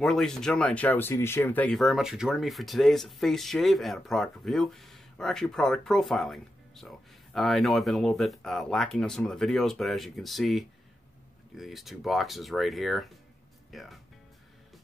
Morning, ladies and gentlemen. I'm Chad with CD Shave, and thank you very much for joining me for today's face shave and a product review, or actually product profiling. So, I know I've been a little bit uh, lacking on some of the videos, but as you can see, these two boxes right here, yeah,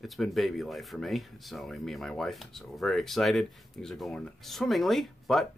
it's been baby life for me. So, me and my wife. So, we're very excited. Things are going swimmingly, but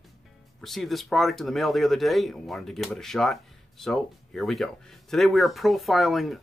received this product in the mail the other day and wanted to give it a shot. So, here we go. Today we are profiling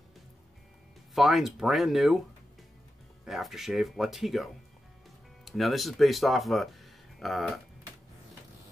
Fine's brand new aftershave Latigo. Now this is based off of a, uh,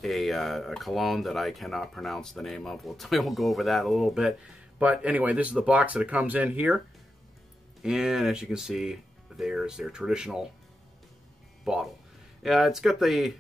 a, uh, a, cologne that I cannot pronounce the name of. We'll, we'll go over that a little bit. But anyway, this is the box that it comes in here. And as you can see, there's their traditional bottle. Yeah, it's got the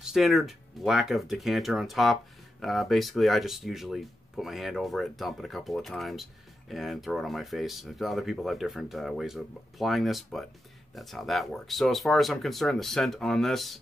standard lack of decanter on top. Uh, basically, I just usually put my hand over it, dump it a couple of times, and throw it on my face. Other people have different uh, ways of applying this, but that's how that works. So as far as I'm concerned, the scent on this,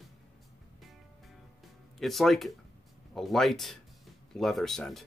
it's like a light leather scent.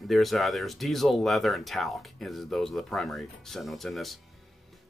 There's uh, there's diesel, leather, and talc. Those are the primary scent notes in this.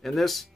In this,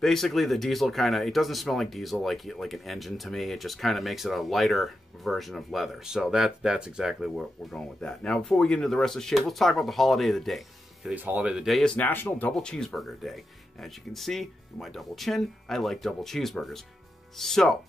basically the diesel kind of it doesn't smell like diesel like like an engine to me. It just kind of makes it a lighter version of leather. So that that's exactly what we're going with that. Now before we get into the rest of the shave let's talk about the holiday of the day. Today's holiday of the day is national double cheeseburger day. As you can see my double chin i like double cheeseburgers. So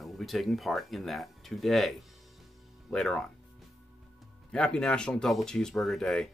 i will be taking part in that today. Later on. Happy national double cheeseburger day.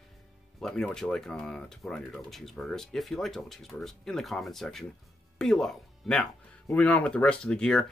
Let me know what you like uh, to put on your double cheeseburgers. If you like double cheeseburgers in the comment section below. Now, moving on with the rest of the gear.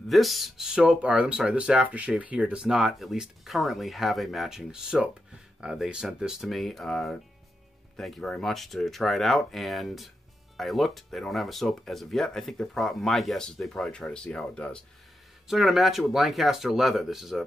This soap, or I'm sorry, this aftershave here does not, at least currently, have a matching soap. Uh, they sent this to me. Uh, thank you very much to try it out. And I looked. They don't have a soap as of yet. I think they're pro my guess is they probably try to see how it does. So I'm going to match it with Lancaster Leather. This is a,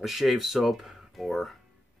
a shave soap, or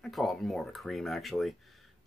I call it more of a cream, actually.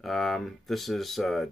Um, this is uh,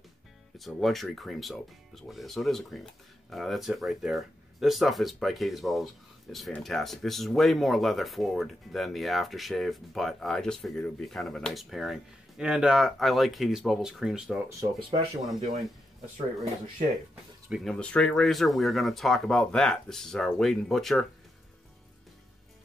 it's a luxury cream soap, is what it is. So it is a cream. Uh, that's it right there. This stuff is by Katie's Bubbles is fantastic. This is way more leather forward than the aftershave, but I just figured it would be kind of a nice pairing. And uh, I like Katie's Bubbles cream soap, especially when I'm doing a straight razor shave. Speaking of the straight razor, we are going to talk about that. This is our Wade and Butcher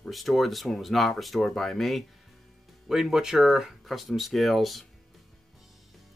restored. This one was not restored by me. Wade and Butcher, custom scales,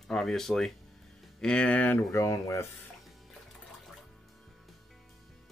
obviously. And we're going with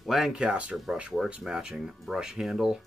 Lancaster Brushworks matching brush handle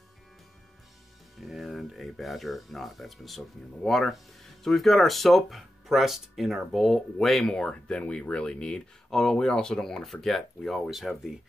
and a badger knot that's been soaking in the water. So we've got our soap pressed in our bowl, way more than we really need. Although we also don't want to forget, we always have the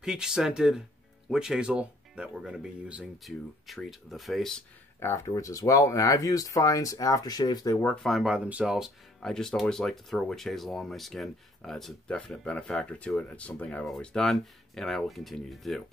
peach scented witch hazel that we're going to be using to treat the face afterwards as well. And I've used Fine's aftershaves. They work fine by themselves. I just always like to throw witch hazel on my skin. Uh, it's a definite benefactor to it. It's something I've always done, and I will continue to do.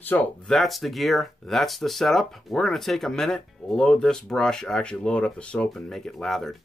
So that's the gear. That's the setup. We're going to take a minute, load this brush, actually load up the soap and make it lathered.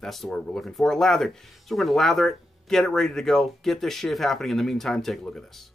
That's the word we're looking for, lathered. So we're going to lather it, get it ready to go, get this shave happening. In the meantime, take a look at this.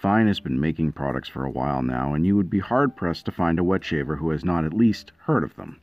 Fine has been making products for a while now, and you would be hard pressed to find a wet shaver who has not at least heard of them.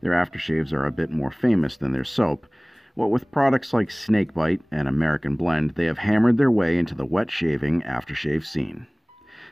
Their aftershaves are a bit more famous than their soap. What with products like Snakebite and American Blend, they have hammered their way into the wet shaving aftershave scene.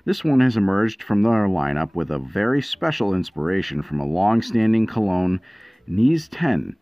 This one has emerged from their lineup with a very special inspiration from a long standing cologne, Knize 10.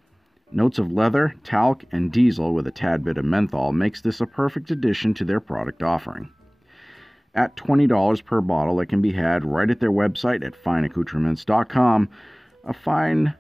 Notes of leather, talc, and diesel with a tad bit of menthol makes this a perfect addition to their product offering at $20 per bottle. It can be had right at their website at fineaccoutrements.com. A fine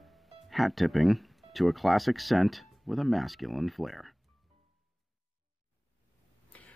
hat tipping to a classic scent with a masculine flair.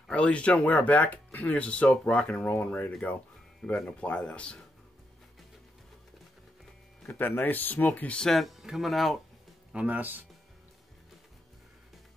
All right, ladies and gentlemen, we are back. Here's the soap, rocking and rolling, ready to go. Go ahead and apply this. Got that nice smoky scent coming out on this.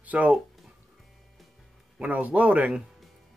So, when I was loading,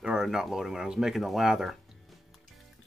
or not loading, when I was making the lather,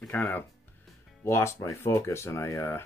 I kind of lost my focus and I uh,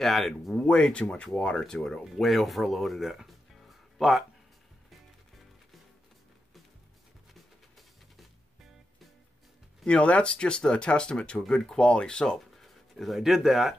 added way too much water to it. it way overloaded it. But you know, that's just a testament to a good quality soap. Is I did that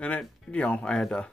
and it, you know, I had to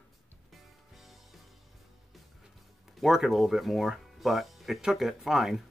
work it a little bit more, but it took it fine.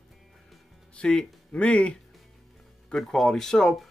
See, me, good quality soap,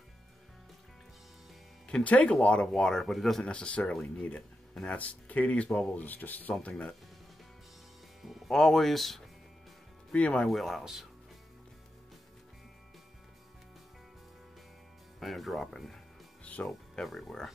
can take a lot of water, but it doesn't necessarily need it. And that's Katie's Bubbles is just something that will always be in my wheelhouse. I am dropping soap everywhere.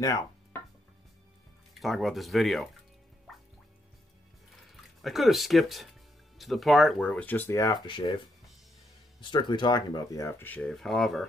Now, talk about this video. I could have skipped to the part where it was just the aftershave. Strictly talking about the aftershave. However,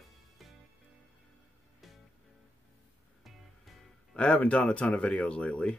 I haven't done a ton of videos lately.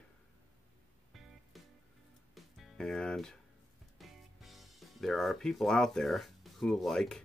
And there are people out there who like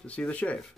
to see the shave.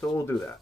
So we'll do that.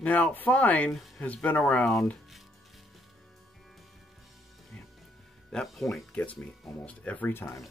Now, fine has been around. That point gets me almost every time.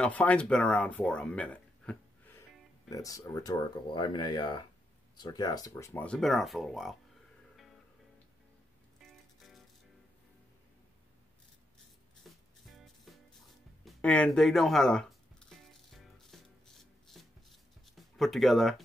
Now, fine's been around for a minute. That's a rhetorical, I mean, a uh, sarcastic response. It's been around for a little while. And they know how to put together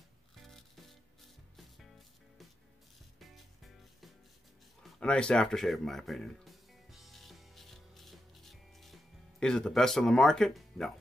a nice aftershave, in my opinion. Is it the best on the market? No.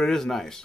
But it is nice.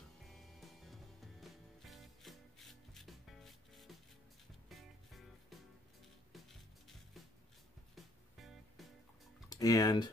And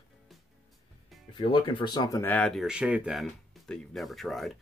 if you're looking for something to add to your shave then, that you've never tried,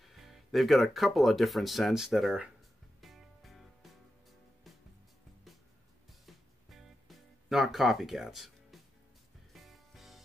they've got a couple of different scents that are not copycats.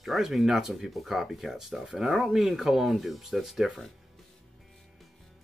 Drives me nuts when people copycat stuff. And I don't mean cologne dupes, that's different.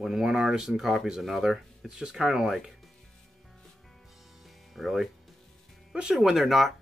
When one artisan copies another, it's just kind of like, really? Especially when they're not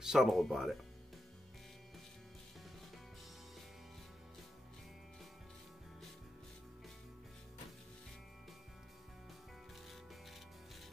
subtle about it.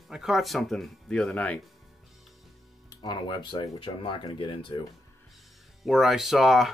I caught something the other night on a website, which I'm not going to get into, where I saw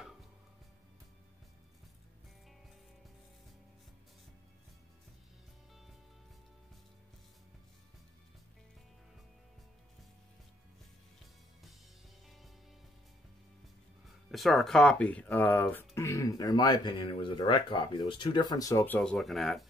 I saw a copy of, in my opinion, it was a direct copy. There was two different soaps I was looking at.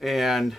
And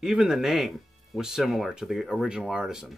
even the name was similar to the original artisan.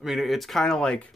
I mean, it's kind of like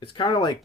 it's kind of like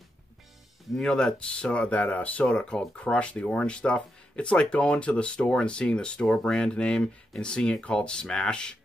you know that so that uh, soda called Crush, the orange stuff. It's like going to the store and seeing the store brand name and seeing it called Smash,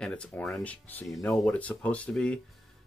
and it's orange, so you know what it's supposed to be,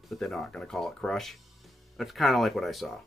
but they're not going to call it Crush. That's kind of like what I saw.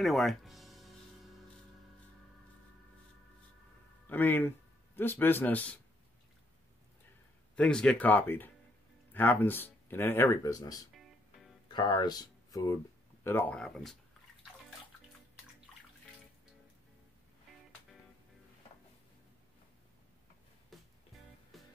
Anyway. I mean, this business, things get copied. Happens in every business. Cars, food, It all happens.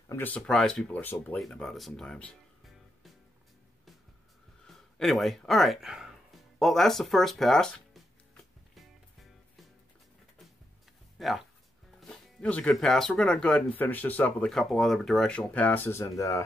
I'm just surprised people are so blatant about it sometimes. Anyway, all right. Well, that's the first pass. Yeah. It was a good pass. We're going to go ahead and finish this up with a couple other directional passes, and uh,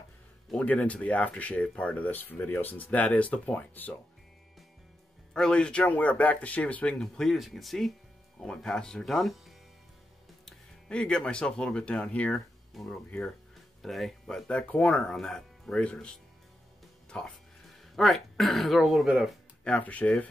we'll get into the aftershave part of this video, since that is the point. So, all right, ladies and gentlemen, we are back. The shave has been complete, as you can see. All my passes are done. I can get myself a little bit down here, a little bit over here today, but that corner on that razor is tough. All right, throw a little bit of aftershave.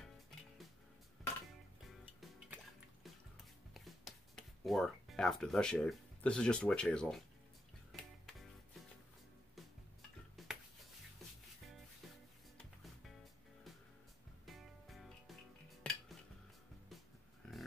Or after the shave. This is just witch hazel.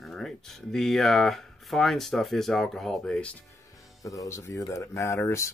All right, the uh, fine stuff is alcohol based for those of you that it matters.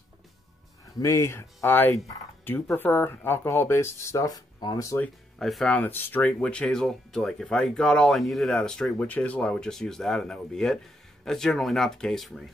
Me, I do prefer alcohol-based stuff, honestly. I found that straight witch hazel, like if I got all I needed out of straight witch hazel, I would just use that and that would be it. That's generally not the case for me.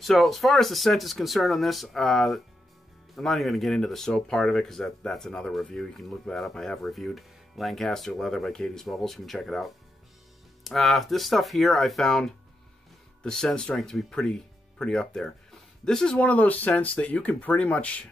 So as far as the scent is concerned on this, uh, I'm not even going to get into the soap part of it because that, that's another review. You can look that up. I have reviewed Lancaster Leather by Katie's Bubbles. You can check it out. Uh, this stuff here, I found the scent strength to be pretty pretty up there. This is one of those scents that you can pretty much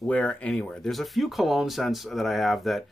wear anywhere. There's a few cologne scents that I have that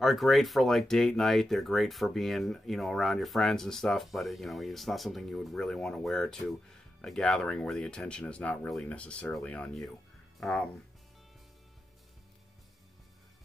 are great for like date night. They're great for being, you know, around your friends and stuff, but you know, it's not something you would really want to wear to a gathering where the attention is not really necessarily on you. Um,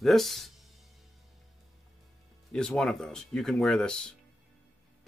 this is one of those. You can wear this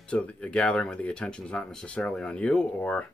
to a gathering where the attention is not necessarily on you or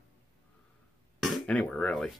anywhere really.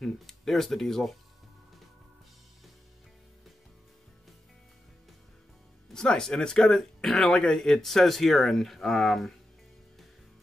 Hmm. There's the diesel. It's nice, and it's got a like a, it says here, and um,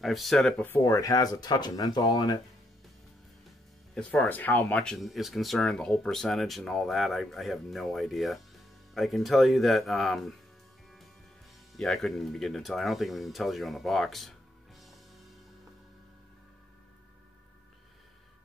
I've said it before, it has a touch of menthol in it. As far as how much is concerned, the whole percentage and all that, I, I have no idea. I can tell you that, um, yeah, I couldn't begin to tell. I don't think it even tells you on the box.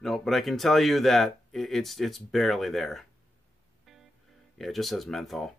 No, but I can tell you that it's it's barely there. Yeah, it just says menthol.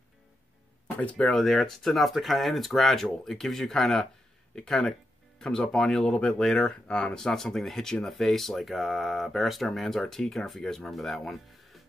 It's barely there. It's, it's enough to kind of, and it's gradual. It gives you kind of, it kind of comes up on you a little bit later. Um, it's not something that hits you in the face like uh, Barrister Man's Artique. I don't know if you guys remember that one.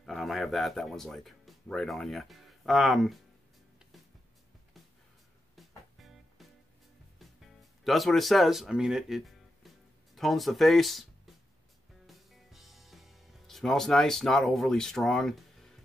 Um, I have that. That one's like right on you. Um, does what it says. I mean, it, it tones the face. Smells nice, not overly strong.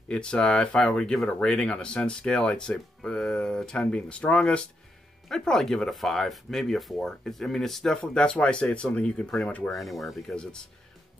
It's uh, if I were to give it a rating on a scent scale, I'd say uh, 10 being the strongest. I'd probably give it a five, maybe a four. It's, I mean, it's definitely that's why I say it's something you can pretty much wear anywhere because it's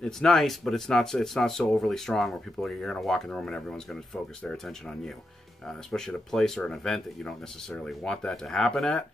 it's nice, but it's not it's not so overly strong where people are you're going to walk in the room and everyone's going to focus their attention on you, uh, especially at a place or an event that you don't necessarily want that to happen at.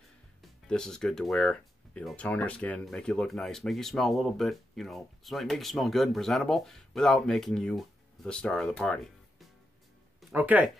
This is good to wear. It'll tone your skin, make you look nice, make you smell a little bit, you know, make you smell good and presentable without making you the star of the party. Okay,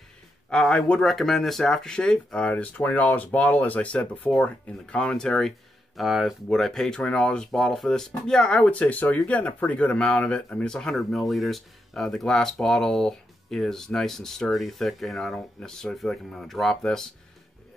uh, I would recommend this aftershave. Uh, it is $20 a bottle, as I said before in the commentary. Uh, would I pay $20 a bottle for this? Yeah, I would say so. You're getting a pretty good amount of it. I mean, it's 100 milliliters. Uh, the glass bottle is nice and sturdy, thick. and I don't necessarily feel like I'm going to drop this.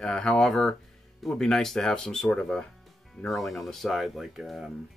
Uh, however, it would be nice to have some sort of a knurling on the side like um,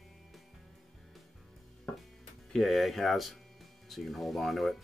PAA has, so you can hold on to it.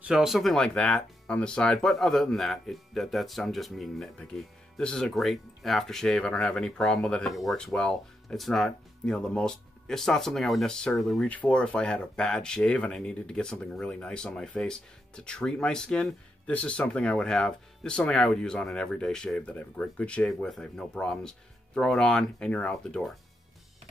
So something like that on the side. But other than that, it that, that's I'm just being nitpicky. This is a great aftershave. I don't have any problem with it. I think it works well. It's not, you know, the most it's not something I would necessarily reach for if I had a bad shave and I needed to get something really nice on my face to treat my skin. This is something I would have. This is something I would use on an everyday shave that I have a great good shave with. I have no problems. Throw it on and you're out the door.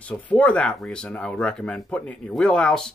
So for that reason, I would recommend putting it in your wheelhouse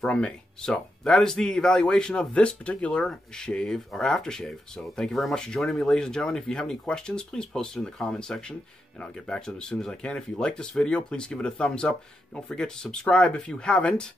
from me. So that is the evaluation of this particular shave or aftershave. So thank you very much for joining me, ladies and gentlemen. If you have any questions, please post it in the comment section and I'll get back to them as soon as I can. If you like this video, please give it a thumbs up. Don't forget to subscribe if you haven't.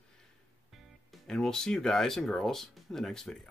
And we'll see you guys and girls in the next video.